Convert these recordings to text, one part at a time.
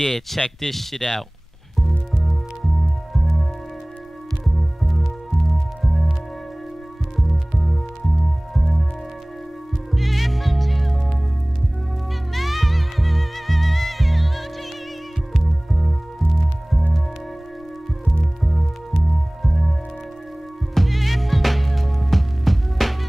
Yeah, check this shit out.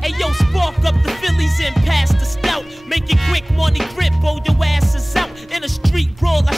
Hey yo, spark up the Phillies and pass the stout. Make it quick, money grip, blow your asses out. In a street brawl, I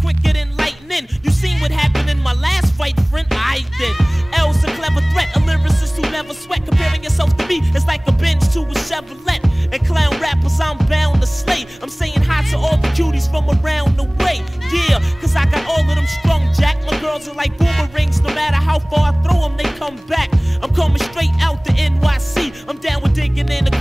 quicker than lightning. You seen what happened in my last fight, friend? I did. L's a clever threat, a lyricist who never sweat. Comparing yourself to me is like a bench to a Chevrolet. And clown rappers, I'm bound to slay. I'm saying hi to all the cuties from around the way. Yeah, cause I got all of them strong, Jack. My girls are like boomerangs, no matter how far I throw them, they come back. I'm coming straight out the NYC. I'm down with digging in the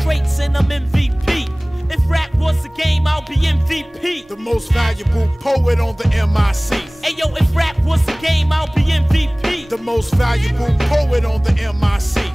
crates and I'm MVP. Game, I'll be MVP. The most valuable poet on the MIC. Ayo, if rap was a game, I'll be MVP. The most valuable poet on the MIC.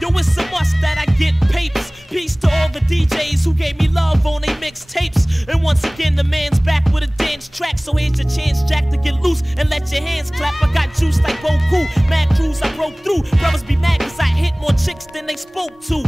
Yo, it's a must that I get papers. Peace to all the DJs who gave me love on they mixtapes. And once again, the man's back with a dance track. So here's your chance, Jack, to get loose and let your hands clap. I got juice like Boku. Mad crews I broke through. Brothers be mad cause I hit more chicks than they spoke to.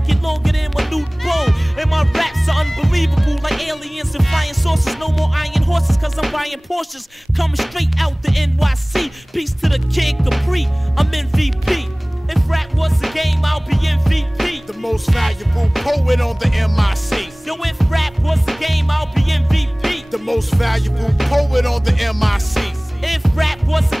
Record longer than my loot bowl. And my raps are unbelievable like aliens and flying saucers. No more iron horses cause I'm buying Porsches. Coming straight out the NYC. Peace to the kid Capri. I'm MVP. If rap was a game, I'll be MVP. The most valuable poet on the MIC. Yo, if rap was a game, I'll be MVP. The most valuable poet on the MIC. If rap was a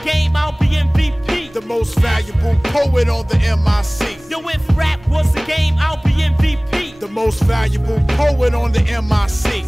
game, I'll be MVP. The most valuable poet on the MIC. Yo, if rap was a game, I'll be MVP. The most valuable poet on the MIC.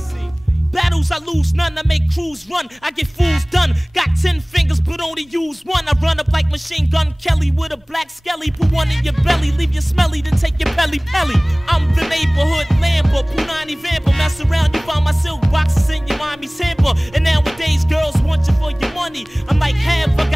Battles I lose none, I make crews run. I get fools done. Got ten fingers, but only use one. I run up like Machine Gun Kelly with a black skelly. Put one in your belly, leave you smelly, then take your Pelle Pelle. I'm the neighborhood lamper, Punani vamper. Mess around, you find my silk boxes in your mommy's hamper. And nowadays, girls want you for your money. I'm like, have I got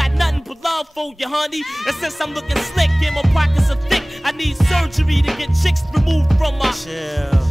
nothing but love for you, honey? And since I'm looking slick and my pockets are thick, I need surgery to get chicks removed from my.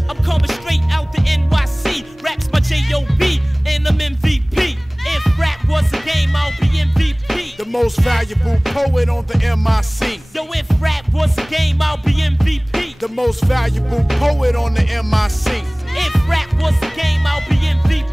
I'm coming straight out the NYC. Raps my J.O.B. and I'm MVP. If rap was a game, I'll be MVP. The most valuable poet on the MIC. Yo, if rap was a game, I'll be MVP. The most valuable poet on the MIC. If rap was a game, I'll be MVP.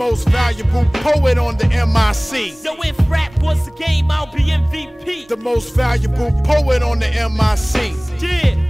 The most valuable poet on the MIC. Yo, if rap was a game, I'll be MVP. The most valuable poet on the MIC. Yeah.